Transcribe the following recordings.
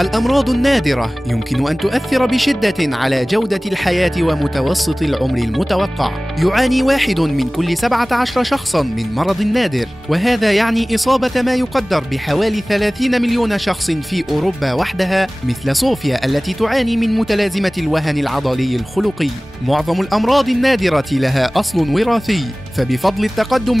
الأمراض النادرة يمكن أن تؤثر بشدة على جودة الحياة ومتوسط العمر المتوقع. يعاني واحد من كل 17 شخصا من مرض نادر، وهذا يعني إصابة ما يقدر بحوالي 30 مليون شخص في أوروبا وحدها، مثل صوفيا التي تعاني من متلازمة الوهن العضلي الخلقي. معظم الأمراض النادرة لها أصل وراثي، فبفضل التقدم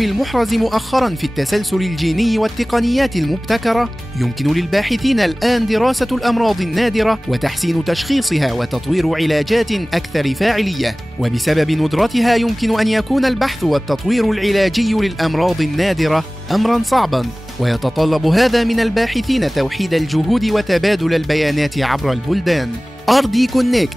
المحرز مؤخرا في التسلسل الجيني والتقنيات المبتكرة يمكن للباحثين الآن دراسة الأمراض النادرة وتحسين تشخيصها وتطوير علاجات أكثر فاعلية. وبسبب ندرتها يمكن أن يكون البحث والتطوير العلاجي للأمراض النادرة أمرا صعبا. ويتطلب هذا من الباحثين توحيد الجهود وتبادل البيانات عبر البلدان. RD Connect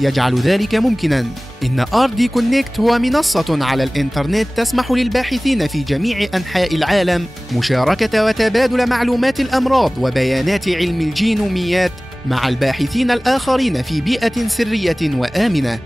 يجعل ذلك ممكنا. إن RD Connect هو منصة على الإنترنت تسمح للباحثين في جميع أنحاء العالم مشاركة وتبادل معلومات الأمراض وبيانات علم الجينوميات مع الباحثين الآخرين في بيئة سرية وآمنة.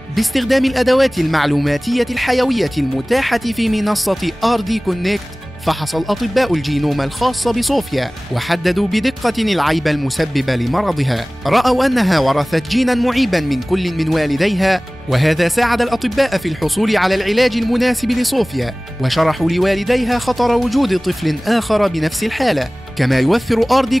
باستخدام الأدوات المعلوماتية الحيوية المتاحة في منصة RD Connect فحص الأطباء الجينوم الخاص بصوفيا وحددوا بدقة العيب المسبب لمرضها. رأوا أنها ورثت جينا معيبا من كل من والديها وهذا ساعد الأطباء في الحصول على العلاج المناسب لصوفيا وشرحوا لوالديها خطر وجود طفل آخر بنفس الحالة. كما يوفر أردي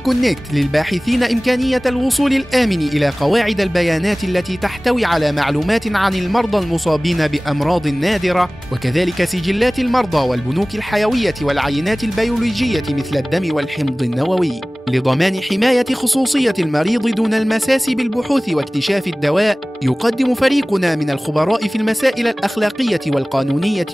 كونكت للباحثين إمكانية الوصول الآمن إلى قواعد البيانات التي تحتوي على معلومات عن المرضى المصابين بأمراض نادرة وكذلك سجلات المرضى والبنوك الحيوية والعينات البيولوجية مثل الدم والحمض النووي. لضمان حماية خصوصية المريض دون المساس بالبحوث واكتشاف الدواء يقدم فريقنا من الخبراء في المسائل الأخلاقية والقانونية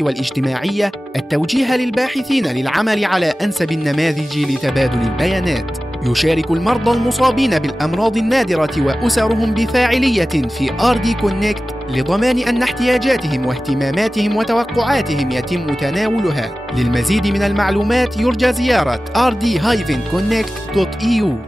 والاجتماعية التوجيه للباحثين للعمل على أنسب النماذج لتبادل البيانات. يشارك المرضى المصابين بالأمراض النادرة وأسرهم بفاعلية في RD Connect لضمان أن احتياجاتهم واهتماماتهم وتوقعاتهم يتم تناولها. للمزيد من المعلومات يرجى زيارة rd-connect.eu